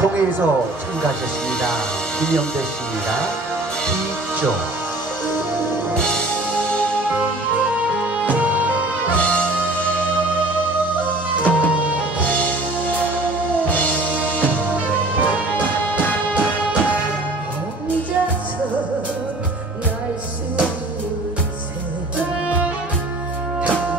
동해에서 참가하셨습니다. 김영대 씨입니다. 뒤쪽.